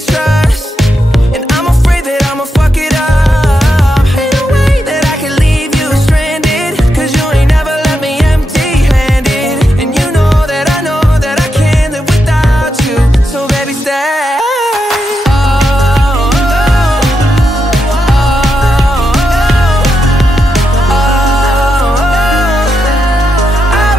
I'd be fucked up. If you stranded, 'cause you ain't ever left me empty handed. And you know that I know that I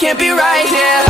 can't be right here.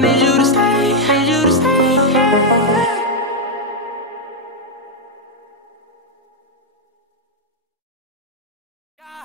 Need you to stay, need you to stay.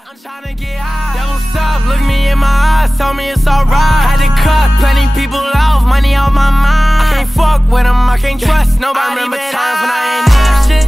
I'm tryna get high. Devil stop, look me in my eyes, tell me it's alright. Had to cut plenty people off, money on my mind. I can't fuck with them, I can't trust nobody. I remember times when I ain't shit.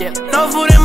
Yeah, no food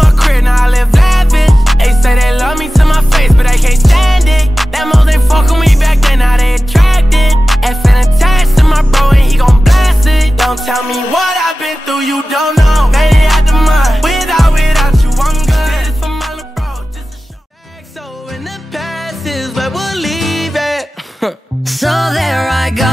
Tell me what I've been through, you don't know. Made it out the mud. Without, without you, I'm good. This is for my little bro, just a show. So in the past is where we'll leave it. so there I go.